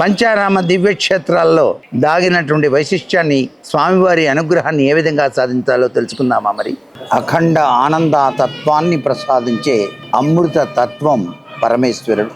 పంచారామ దివ్యక్షేత్రాల్లో దాగినటువంటి వైశిష్ట్యాన్ని స్వామివారి అనుగ్రహాన్ని ఏ విధంగా సాధించాలో తెలుసుకుందామా మరి? అఖండ ఆనంద తత్వాన్ని ప్రసాదించే అమృత తత్వం పరమేశ్వరుడు.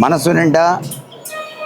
మనసు నిండా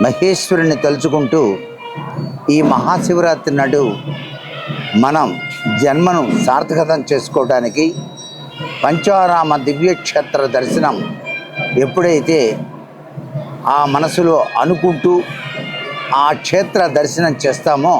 మహేశ్వరుని తలుచుకుంటూ ఈ మహాశివరాత్రి నాడు మనం జన్మను సార్థకతం చేసుకోవడానికి పంచారామ దివ్యక్షేత్ర దర్శనం ఎప్పుడైతే ఆ మనసులో అనుకుంటూ ఆ క్షేత్ర దర్శనం చేస్తామో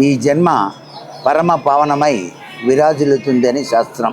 ఈ జన్మ పరమ పావనమై విరాజిల్లుతుందని శాస్త్రం.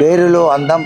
పేరులో అందం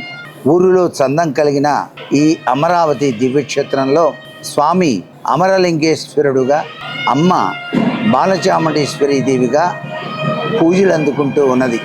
ఊరిలో చందం కలిగిన ఈ అమరావతి దివ్యక్షేత్రంలో స్వామి అమరలింగేశ్వరుడుగా అమ్మ బాలచాముండేశ్వరి దేవిగా పూజలు అందుకుంటూ ఉన్నది.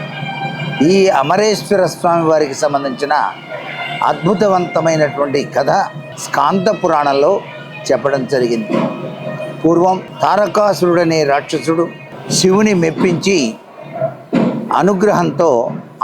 ఈ అమరేశ్వర స్వామి వారికి సంబంధించిన అద్భుతవంతమైనటువంటి కథ స్కాంత పురాణంలో చెప్పడం జరిగింది. పూర్వం తారకాసురుడనే రాక్షసుడు శివుని మెప్పించి అనుగ్రహంతో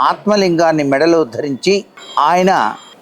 ఆత్మలింగాన్ని మెడలో ధరించి ఆయన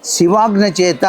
శివాజ్ఞ చేత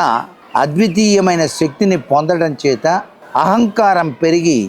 అద్వితీయమైన శక్తిని పొందడం చేత అహంకారం పెరిగి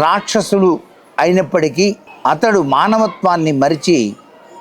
రాక్షసుడు అయినప్పటికీ అతడు మానవత్వాన్ని మరిచి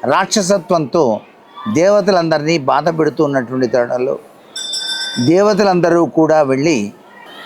రాక్షసత్వంతో దేవతలందరినీ బాధ పెడుతున్నటువంటి తరుణంలో దేవతలందరూ కూడా వెళ్ళి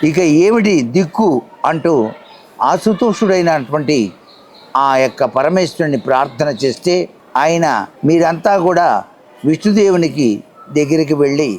ఇక ఏమిటి దిక్కు అంటూ ఆసుతోషుడైనటువంటి ఆ యొక్క పరమేశ్వరుని ప్రార్థన చేస్తే ఆయన మీరంతా కూడా విష్ణుదేవునికి దగ్గరికి వెళ్ళి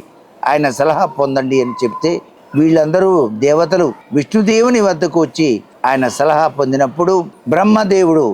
ఆయన సలహా పొందండి అని చెప్తే వీళ్ళందరూ దేవతలు విష్ణుదేవుని వద్దకు వచ్చి ఆయన సలహా పొందినప్పుడు బ్రహ్మదేవుడు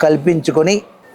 కల్పించుకొని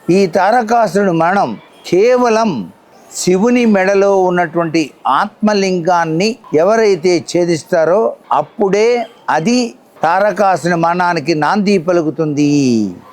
ఈ తారకాసురుడు మరణం కేవలం శివుని మెడలో ఉన్నటువంటి ఆత్మలింగాన్ని ఎవరైతే ఛేదిస్తారో అప్పుడే అది తారకాసుని మరణానికి నాంది పలుకుతుంది.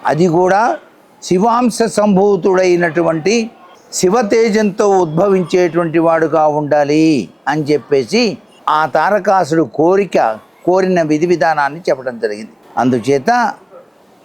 అది కూడా శివాంశ సంభూతుడైనటువంటి శివతేజంతో ఉద్భవించేటువంటి వాడుగా ఉండాలి అని చెప్పేసి ఆ తారకాసుడు కోరిక కోరిన విధి విధానాన్ని చెప్పడం జరిగింది. అందుచేత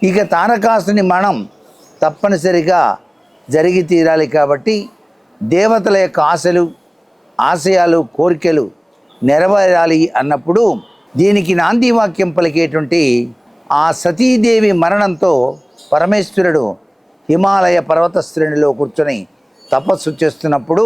ఇక తారకాసుని మనం తప్పనిసరిగా జరిగి తీరాలి కాబట్టి దేవతల యొక్క ఆశలు ఆశయాలు కోరికలు నెరవేరాలి అన్నప్పుడు దీనికి నాంది వాక్యం పలికేటువంటి ఆ సతీదేవి మరణంతో పరమేశ్వరుడు హిమాలయ పర్వత శ్రేణిలో కూర్చొని తపస్సు చేస్తున్నప్పుడు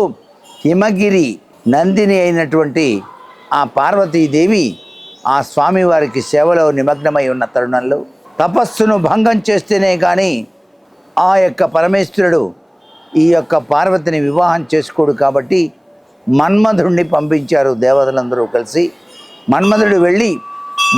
హిమగిరి నందిని అయినటువంటి ఆ పార్వతీదేవి ఆ స్వామివారికి సేవలో నిమగ్నమై ఉన్న తరుణంలో తపస్సును భంగం చేస్తేనే కానీ ఆ యొక్క పరమేశ్వరుడు ఈ యొక్క పార్వతిని వివాహం చేసుకోడు కాబట్టి మన్మధుడిని పంపించారు దేవతలందరూ కలిసి. మన్మధుడు వెళ్ళి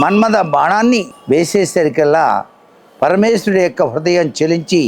మన్మథ బాణాన్ని వేసేసరికల్లా పరమేశ్వరుడి యొక్క హృదయం చెలించి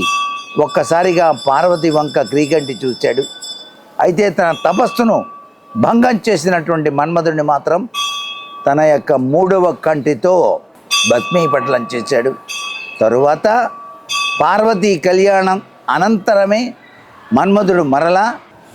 ఒక్కసారిగా పార్వతి వంక క్రీగంటి చూశాడు. అయితే తన తపస్సును భంగం చేసినటువంటి మన్మధుడిని మాత్రం తన యొక్క మూడవ కంటితో భస్మీపట్లం చేశాడు. తరువాత పార్వతీ కళ్యాణం అనంతరమే మన్మధుడు మరలా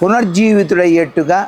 పునర్జీవితుడయ్యేట్టుగా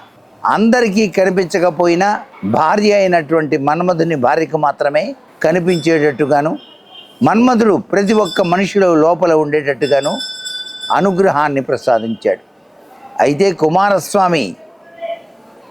అందరికీ కనిపించకపోయినా భార్య అయినటువంటి మన్మధుని భార్యకు మాత్రమే కనిపించేటట్టుగాను మన్మధుడు ప్రతి ఒక్క మనిషిలో లోపల ఉండేటట్టుగాను అనుగ్రహాన్ని ప్రసాదించాడు. అయితే కుమారస్వామి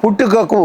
పుట్టుకకు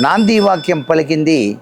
నాంది వాక్యం పలికింది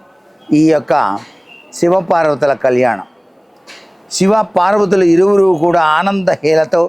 ఈ యొక్క శివపార్వతుల కళ్యాణం. శివ పార్వతులు ఇరువురు కూడా ఆనందహేలతో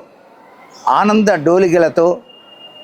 ఆనంద డోలికలతో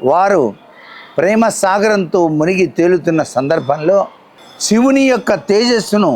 వారు ప్రేమ సాగరంతో మునిగి తేలుతున్న సందర్భంలో శివుని యొక్క తేజస్సును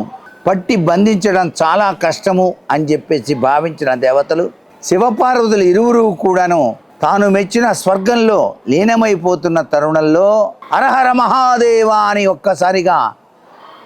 పట్టి బంధించడం చాలా కష్టము అని చెప్పేసి భావించిన దేవతలు శివపార్వతులు ఇరువురు కూడాను తాను మెచ్చిన స్వర్గంలో లీనమైపోతున్న తరుణంలో హరహర మహాదేవ అని ఒక్కసారిగా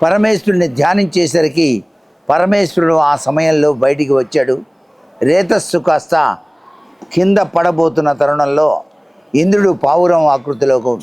పరమేశ్వరుని ధ్యానించేసరికి పరమేశ్వరుడు ఆ సమయంలో బయటికి వచ్చాడు. రేతస్సు కాస్త కింద పడబోతున్న తరుణంలో ఇంద్రుడు పావురం ఆకృతిలోకి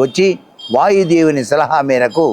వచ్చి వాయుదేవుని సలహా మేరకు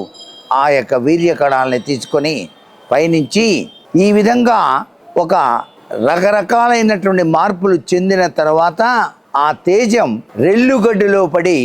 ఆ యొక్క వీర్యకణాలని తీసుకొని పయనించి ఈ విధంగా ఒక రకరకాలైనటువంటి మార్పులు చెందిన తర్వాత ఆ తేజం రెల్లుగడ్డులో పడి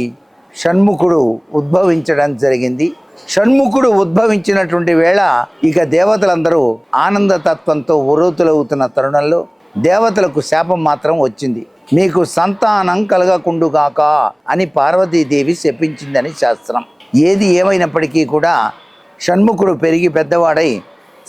షణ్ముఖుడు ఉద్భవించడం జరిగింది. షణ్ముఖుడు ఉద్భవించినటువంటి వేళ ఇక దేవతలందరూ ఆనంద తత్వంతో ఉరోతులవుతున్న తరుణంలో దేవతలకు శాపం మాత్రం వచ్చింది. మీకు సంతానం కలగకుండుగాక అని పార్వతీదేవి శపించిందని శాస్త్రం. ఏది ఏమైనప్పటికీ కూడా షణ్ముఖుడు పెరిగి పెద్దవాడై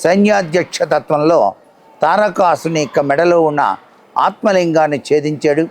సైన్యాధ్యక్ష తత్వంలో తారకాసుని యొక్క మెడలో ఉన్న ఆత్మలింగాన్ని ఛేదించాడు.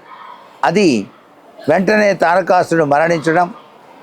అది వెంటనే తారకాసుడు మరణించడం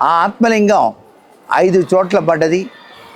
ఆ ఆత్మలింగం ఐదు చోట్ల పడ్డది.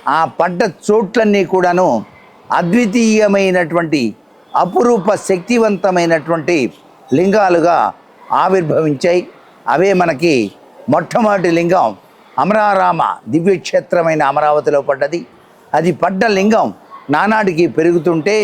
ఆ పడ్డ చోట్లన్నీ కూడాను అద్వితీయమైనటువంటి అపురూప శక్తివంతమైనటువంటి లింగాలుగా ఆవిర్భవించాయి. అవే మనకి మొట్టమొదటి లింగం అమరారామ దివ్యక్షేత్రమైన అమరావతిలో పడ్డది. అది పడ్డ లింగం నానాటికి పెరుగుతుంటే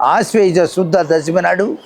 ఆశ్వేజ శుద్ధ దశమి నాడు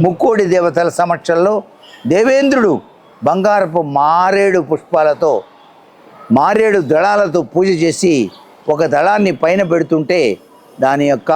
ముక్కోడి దేవతల సమక్షంలో దేవేంద్రుడు బంగారపు మారేడు పుష్పాలతో మారేడు దళాలతో పూజ చేసి ఒక దళాన్ని పైన పెడుతుంటే దాని యొక్క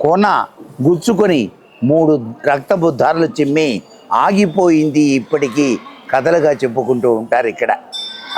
కొన గుచ్చుకొని మూడు రక్తపు ధారలు చిమ్మి ఆగిపోయింది ఇప్పటికీ కథలుగా చెప్పుకుంటూ ఉంటారు ఇక్కడ.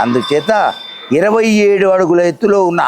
అందుచేత ఇరవై ఏడు అడుగుల ఎత్తులో ఉన్న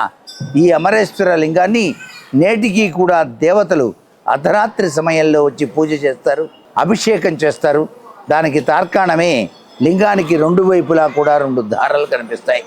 ఈ అమరేశ్వర లింగాన్ని నేటికి కూడా దేవతలు అర్ధరాత్రి సమయంలో వచ్చి పూజ చేస్తారు అభిషేకం చేస్తారు. దానికి తార్కాణమే లింగానికి రెండు వైపులా కూడా రెండు ధారలు కనిపిస్తాయి.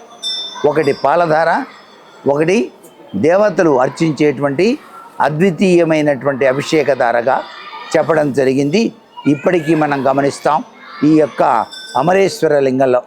ఒకటి పాలధార ఒకటి దేవతలు అర్చించేటువంటి అద్వితీయమైనటువంటి అభిషేక ధారగా చెప్పడం జరిగింది. ఇప్పటికీ మనం గమనిస్తాం ఈ యొక్క అమరేశ్వర లింగంలో.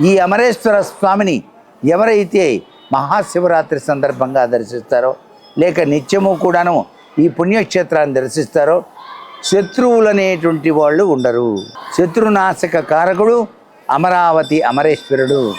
ఈ అమరేశ్వర స్వామిని ఎవరైతే మహాశివరాత్రి సందర్భంగా దర్శిస్తారో లేక నిత్యము కూడాను ఈ పుణ్యక్షేత్రాన్ని దర్శిస్తారో శత్రువులు అనేటువంటి వాళ్ళు ఉండరు. శత్రునాశక కారకుడు అమరావతి అమరేశ్వరుడు.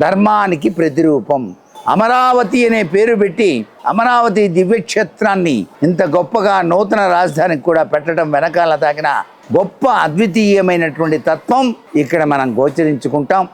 ధర్మానికి ప్రతిరూపం. అమరావతి అనే పేరు పెట్టి అమరావతి దివ్యక్షేత్రాన్ని ఇంత గొప్పగా నూతన రాజధానికి కూడా పెట్టడం వెనకాల తాగిన గొప్ప అద్వితీయమైనటువంటి తత్వం ఇక్కడ మనం గోచరించుకుంటాం.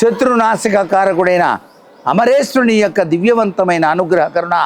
శత్రునాశక కారకుడైన అమరేశ్వరుని యొక్క దివ్యవంతమైన అనుగ్రహ కరుణ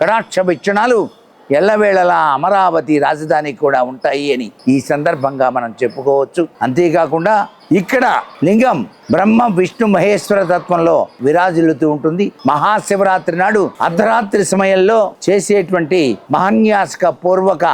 కటాక్ష వీక్షణాలు ఎల్లవేళలా అమరావతి రాజధాని కూడా ఉంటాయి అని ఈ సందర్భంగా మనం చెప్పుకోవచ్చు. అంతేకాకుండా ఇక్కడ లింగం బ్రహ్మ విష్ణు మహేశ్వర తత్వంలో విరాజిల్లుతూ ఉంటుంది. మహాశివరాత్రి నాడు అర్ధరాత్రి సమయంలో చేసేటువంటి మహాన్యాసక పూర్వక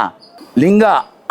లింగ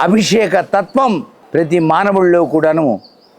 అభిషేక తత్వం ప్రతి మానవుల్లో కూడాను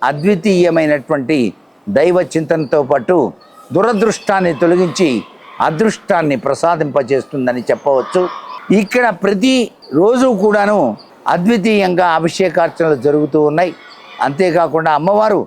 అద్వితీయమైనటువంటి దైవ చింతనతో పాటు దురదృష్టాన్ని తొలగించి అదృష్టాన్ని ప్రసాదింపజేస్తుందని చెప్పవచ్చు. ఇక్కడ ప్రతి రోజు కూడాను అద్వితీయంగా అభిషేకార్చనలు జరుగుతూ ఉన్నాయి. అంతేకాకుండా అమ్మవారు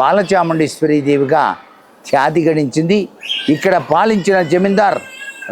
బాలచాముండేశ్వరి దేవిగా ఖ్యాతి గడించింది. ఇక్కడ పాలించిన జమీందార్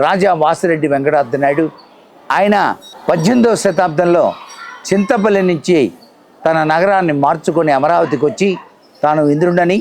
రాజా వాసిరెడ్డి వెంకటాద్రి నాయుడు ఆయన పద్దెనిమిదవ శతాబ్దంలో చింతపల్లి నుంచి తన నగరాన్ని మార్చుకొని అమరావతికి వచ్చి తాను ఇంద్రుడని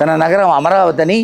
తన నగరం అమరావతి అని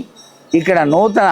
ఇక్కడ నూతన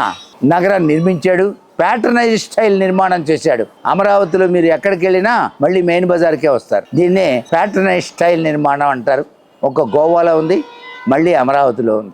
నగరం నిర్మించాడు. ప్యాటర్నైజ్ స్టైల్ నిర్మాణం చేశాడు. అమరావతిలో మీరు ఎక్కడికి వెళ్ళినా మళ్ళీ మెయిన్ బజార్కే వస్తారు. దీన్నే ప్యాటర్నైజ్ స్టైల్ నిర్మాణం అంటారు. ఒక గోవాలో ఉంది మళ్ళీ అమరావతిలో ఉంది.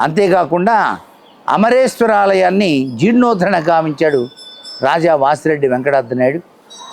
అంతేకాకుండా అమరేశ్వర ఆలయాన్ని జీర్ణోద్ధరణ గావించాడు రాజా వాసిరెడ్డి వెంకటాద్రి నాయుడు.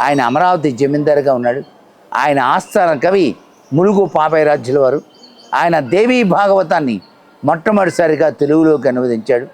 ఆయన అమరావతి జమీందారుగా ఉన్నాడు. ఆయన ఆస్థాన కవి ములుగు పాపయ్యరాజుల వారు. ఆయన దేవీ భాగవతాన్ని మొట్టమొదటిసారిగా తెలుగులోకి అనువదించాడు.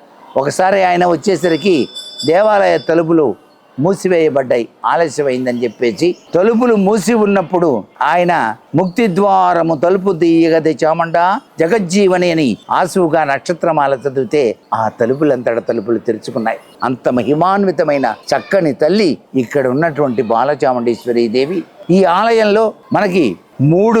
ఒకసారి ఆయన వచ్చేసరికి దేవాలయ తలుపులు మూసివేయబడ్డాయి. ఆలస్యమైందని చెప్పేసి తలుపులు మూసి ఉన్నప్పుడు ఆయన ముక్తి ద్వారము తలుపు తీయగది చామండ జగజ్జీవని అని ఆసువుగా నక్షత్రమాల చదివితే ఆ తలుపులంతట తలుపులు తెరుచుకున్నాయి. అంత మహిమాన్వితమైన చక్కని తల్లి ఇక్కడ ఉన్నటువంటి బాలచాముండేశ్వరి దేవి ఈ ఆలయంలో మనకి మూడు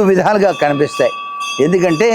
విధాలుగా కనిపిస్తాయి. ఎందుకంటే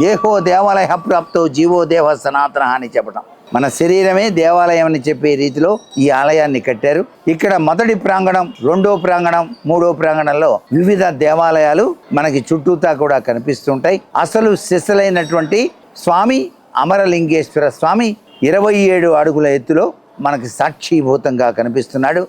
దేహో దేవాలయ ప్రాప్తో జీవో దేవ సనాతన అని చెప్పడం మన శరీరమే దేవాలయం అని చెప్పే రీతిలో ఈ ఆలయాన్ని కట్టారు. ఇక్కడ మొదటి ప్రాంగణం రెండో ప్రాంగణం మూడో ప్రాంగణంలో వివిధ దేవాలయాలు మనకి చుట్టూతా కూడా కనిపిస్తుంటాయి. అసలు శిశలైనటువంటి స్వామి అమరలింగేశ్వర స్వామి ఇరవై ఏడు అడుగుల ఎత్తులో మనకి సాక్షిభూతంగా కనిపిస్తున్నాడు.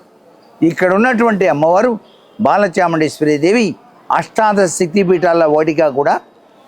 ఇక్కడ ఉన్నటువంటి అమ్మవారు బాలచాముండేశ్వరి దేవి అష్టాదశ శక్తిపీఠాల ఓటిగా కూడా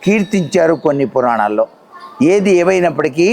కీర్తించారు కొన్ని పురాణాల్లో. ఏది ఏవైనప్పటికీ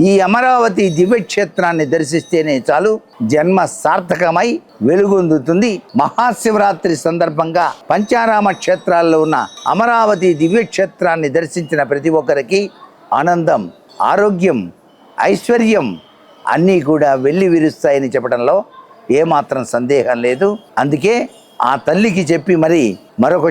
ఈ అమరావతి దివ్యక్షేత్రాన్ని దర్శిస్తేనే చాలు జన్మ సార్థకమై వెలుగొందుతుంది. మహాశివరాత్రి సందర్భంగా పంచారామ క్షేత్రాల్లో ఉన్న అమరావతి దివ్యక్షేత్రాన్ని దర్శించిన ప్రతి ఒక్కరికి ఆనందం ఆరోగ్యం ఐశ్వర్యం అన్నీ కూడా వెళ్ళి విరుస్తాయని చెప్పడంలో ఏమాత్రం సందేహం లేదు. అందుకే ఆ తల్లికి చెప్పి మరి మరొక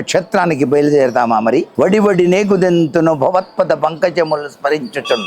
క్షేత్రానికి బయలుదేరతామా మరి? వడి వడి నేకుదెంతును భవత్పద పంకజములు స్మరించుచున్.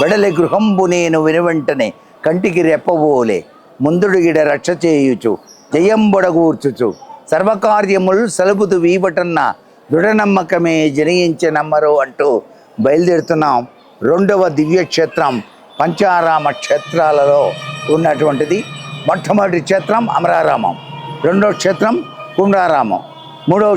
వెడలి గృహంబు నేను వినువెంటనే కంటికి రెప్పబోలే. ముందుడుగిడ రక్ష చేయుచు జయంబొడగూర్చుచు. సర్వకార్యములు సలుపుతు వీవటన్న దృఢనమ్మకమే జనయించే నమ్మరు అంటూ బయలుదేరుతున్నాం. రెండవ దివ్యక్షేత్రం పంచారామ క్షేత్రాలలో ఉన్నటువంటిది. మొట్టమొదటి క్షేత్రం అమరారామం. రెండవ క్షేత్రం కుమరారామం. మూడవ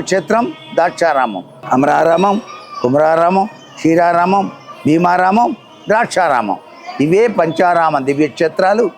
క్షేత్రం దాక్షారామం. అమరారామం కుమరారామం క్షీరారామం భీమారామం ద్రాక్షారామం. ఇవే పంచారామ దివ్యక్షేత్రాలు.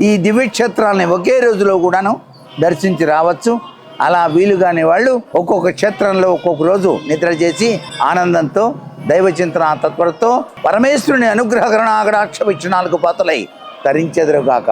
ఈ దివ్యక్షేత్రాలని ఒకే రోజులో కూడాను దర్శించి రావచ్చు. అలా వీలుగానే వాళ్ళు ఒక్కొక్క క్షేత్రంలో ఒక్కొక్క రోజు నిద్ర చేసి ఆనందంతో దైవ చింతన తత్పరతో పరమేశ్వరుని అనుగ్రహ కరుణాగడాక్ష విక్షణాలకు పాతలై తరించెదరుగాక.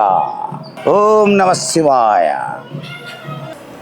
ఓం నమ శివాయ.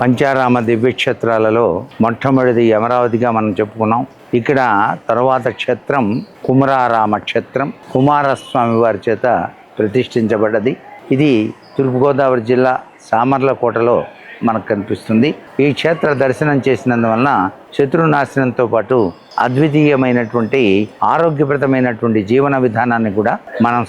పంచారామ దివ్యక్షేత్రాలలో మొట్టమొదటిది అమరావతిగా మనం చెప్పుకున్నాం. ఇక్కడ తరువాత క్షేత్రం కుమరారామ క్షేత్రం కుమారస్వామి వారి చేత ప్రతిష్ఠించబడ్డది. ఇది తూర్పుగోదావరి జిల్లా సామర్లకోటలో మనకు కనిపిస్తుంది. ఈ క్షేత్ర దర్శనం చేసినందువలన శత్రునాశనంతో పాటు అద్వితీయమైనటువంటి ఆరోగ్యప్రదమైనటువంటి జీవన విధానాన్ని కూడా మనం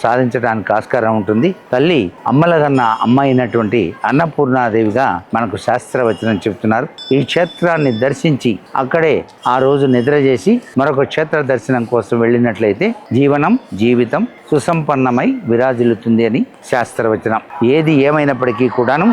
సాధించడానికి ఆస్కారం ఉంటుంది. తల్లి అమ్మలగన్న అమ్మ అయినటువంటి అన్నపూర్ణాదేవిగా మనకు శాస్త్రవచనం చెప్తున్నారు. ఈ క్షేత్రాన్ని దర్శించి అక్కడే ఆ రోజు నిద్ర చేసి మరొక క్షేత్ర దర్శనం కోసం వెళ్ళినట్లయితే జీవనం జీవితం సుసంపన్నమై విరాజిల్లుతుంది అని శాస్త్రవచనం. ఏది ఏమైనప్పటికీ కూడాను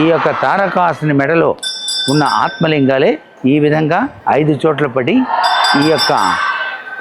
ఈ యొక్క తారకాసుని మెడలో ఉన్న ఆత్మలింగాలే ఈ విధంగా ఐదు చోట్ల పడి ఈ యొక్క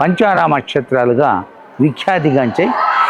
పంచారామ క్షేత్రాలుగా విఖ్యాతిగాంచాయి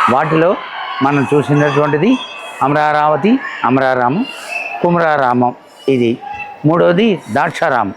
వాటిలో మనం చూసినటువంటిది అమరారావతి అమరారామం కుమరారామం. ఇది మూడవది దాక్షారామం.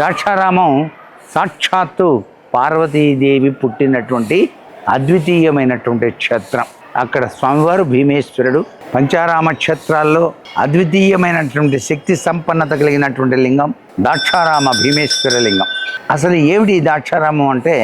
దాక్షారామం సాక్షాత్తు పార్వతీదేవి పుట్టినటువంటి అద్వితీయమైనటువంటి క్షేత్రం. అక్కడ స్వామివారు భీమేశ్వరుడు. పంచారామ క్షేత్రాల్లో అద్వితీయమైనటువంటి శక్తి సంపన్నత కలిగినటువంటి లింగం. దాక్షారామ భీమేశ్వర లింగం అసలు ఏమిటి దాక్షారామం అంటే?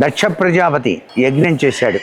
దక్ష ప్రజాపతి యజ్ఞం చేశాడు.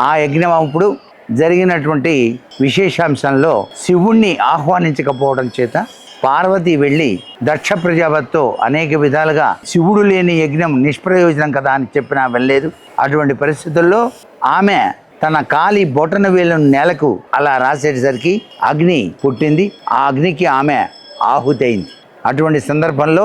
ఆ యజ్ఞం అప్పుడు జరిగినటువంటి విశేషాంశంలో శివుణ్ణి ఆహ్వానించకపోవడం చేత పార్వతి వెళ్ళి దక్ష ప్రజాపతితో అనేక విధాలుగా శివుడు లేని యజ్ఞం నిష్ప్రయోజనం కదా అని చెప్పినా వెళ్ళలేదు అటువంటి పరిస్థితుల్లో ఆమె తన కాలి బొటన వేలను నేలకు అలా రాసేసరికి అగ్ని పుట్టింది. ఆ అగ్నికి ఆమె ఆహుతయింది. అటువంటి సందర్భంలో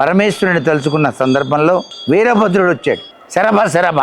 పరమేశ్వరుని తలుచుకున్న సందర్భంలో వీరభద్రుడు వచ్చాడు. శరభ శరభ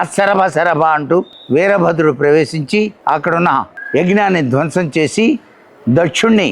అశరభ శరభ అంటూ వీరభద్రుడు ప్రవేశించి అక్కడున్న యజ్ఞాన్ని ధ్వంసం చేసి దక్షుణ్ణి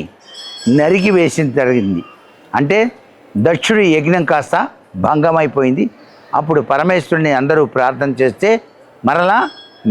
నరికి వేసిన జరిగింది. అంటే దక్షుడి యజ్ఞం కాస్త భంగమైపోయింది. అప్పుడు పరమేశ్వరుని అందరూ ప్రార్థన చేస్తే మరలా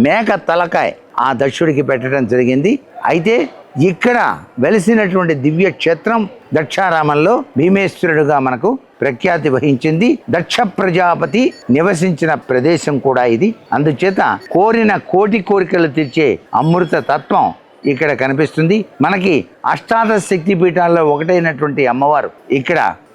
మేక తలకాయ ఆ దక్షుడికి పెట్టడం జరిగింది. అయితే ఇక్కడ వెలిసినటువంటి దివ్య క్షేత్రం దక్షారామంలో భీమేశ్వరుడుగా మనకు ప్రఖ్యాతి వహించింది. దక్ష ప్రజాపతి నివసించిన ప్రదేశం కూడా ఇది. అందుచేత కోరిన కోటి కోరికలు తీర్చే అమృత తత్వం ఇక్కడ కనిపిస్తుంది. మనకి అష్టాదశ శక్తి పీఠాల్లో ఒకటైనటువంటి అమ్మవారు ఇక్కడ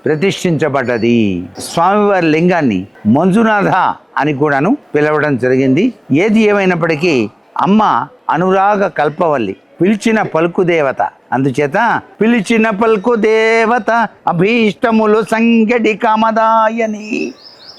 ప్రతిష్ఠించబడ్డది. స్వామివారి లింగాన్ని మంజునాథ అని కూడాను పిలవడం జరిగింది. ఏది ఏమైనప్పటికీ అమ్మ అనురాగ కల్పవల్లి పిలిచిన పలుకు దేవత. అందుచేత పిలిచిన పలుకు దేవత అభీష్టములు సంగటి కామదాయని.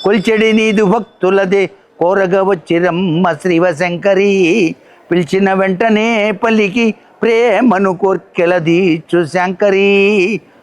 కొల్చెడి నీదు భక్తులదే కోరగ వచ్చిరమ్మ శ్రీవశంకరి. పిలిచిన వెంటనే పలికి ప్రేమను కోర్కెల దీచు శంకరి.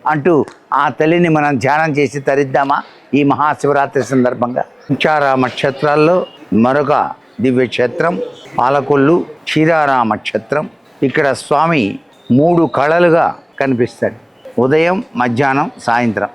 అంటూ ఆ తల్లిని మనం ధ్యానం చేసి తరిద్దామా ఈ మహాశివరాత్రి సందర్భంగా? పంచారామ క్షేత్రాల్లో మరొక దివ్య క్షేత్రం పాలకొల్లు క్షీరారామ క్షేత్రం ఇక్కడ స్వామి మూడు కళలుగా కనిపిస్తాడు. ఉదయం మధ్యాహ్నం సాయంత్రం.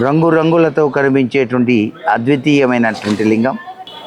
రంగురంగులతో కనిపించేటువంటి అద్వితీయమైనటువంటి లింగం.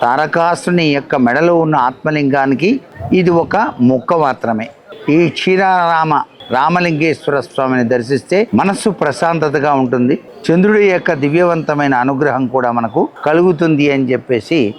తారకాసుని యొక్క మెడలో ఉన్న ఆత్మలింగానికి ఇది ఒక ముక్క మాత్రమే. ఈ క్షీరారామ రామలింగేశ్వర స్వామిని దర్శిస్తే మనస్సు ప్రశాంతతగా ఉంటుంది. చంద్రుడి యొక్క దివ్యవంతమైన అనుగ్రహం కూడా మనకు కలుగుతుంది అని చెప్పేసి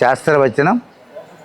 శాస్త్రవచనం.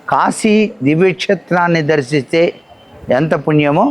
కాశీ దివ్యక్షేత్రాన్ని దర్శిస్తే ఎంత పుణ్యమో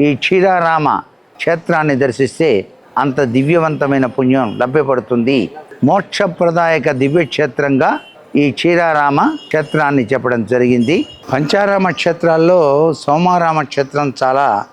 ఈ క్షీరారామ క్షేత్రాన్ని దర్శిస్తే అంత దివ్యవంతమైన పుణ్యం లభ్యపడుతుంది. మోక్షప్రదాయక దివ్యక్షేత్రంగా ఈ క్షీరారామ క్షేత్రాన్ని చెప్పడం జరిగింది. పంచారామ క్షేత్రాల్లో సోమారామ క్షేత్రం చాలా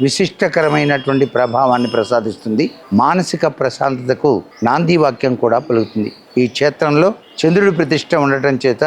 విశిష్టకరమైనటువంటి ప్రభావాన్ని ప్రసాదిస్తుంది. మానసిక ప్రశాంతతకు నాంది వాక్యం కూడా పలుకుతుంది. ఈ క్షేత్రంలో చంద్రుడి ప్రతిష్ట ఉండటం చేత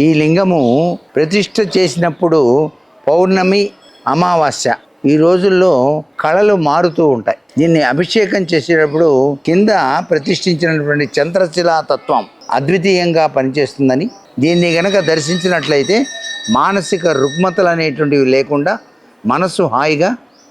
ఈ లింగము ప్రతిష్ట చేసినప్పుడు పౌర్ణమి అమావాస్య. ఈ రోజుల్లో కళలు మారుతూ ఉంటాయి. దీన్ని అభిషేకం చేసేటప్పుడు కింద ప్రతిష్ఠించినటువంటి చంద్రశిలా తత్వం అద్వితీయంగా పనిచేస్తుందని దీన్ని గనక దర్శించినట్లయితే మానసిక రుగ్మతలు అనేటువంటివి లేకుండా మనసు హాయిగా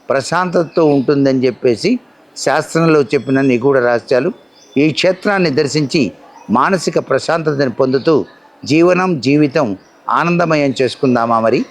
ప్రశాంతతతో ఉంటుందని చెప్పేసి శాస్త్రంలో చెప్పిన నిగూఢ రహస్యాలు ఈ క్షేత్రాన్ని దర్శించి మానసిక ప్రశాంతతని పొందుతూ జీవనం జీవితం ఆనందమయం చేసుకుందామా మరి?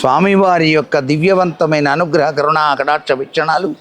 స్వామివారి యొక్క దివ్యవంతమైన అనుగ్రహ కరుణ కటాక్ష వీక్షణాలు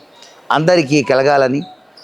అందరికీ కలగాలని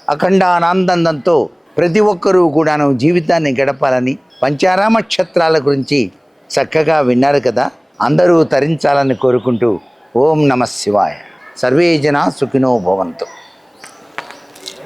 అఖండానందంతో ప్రతి ఒక్కరూ కూడాను జీవితాన్ని గడపాలని పంచారామ క్షేత్రాల గురించి చక్కగా విన్నారు కదా? అందరూ తరించాలని కోరుకుంటూ ఓం నమ శివాయ. సర్వే జనా సుఖినో భవంతు.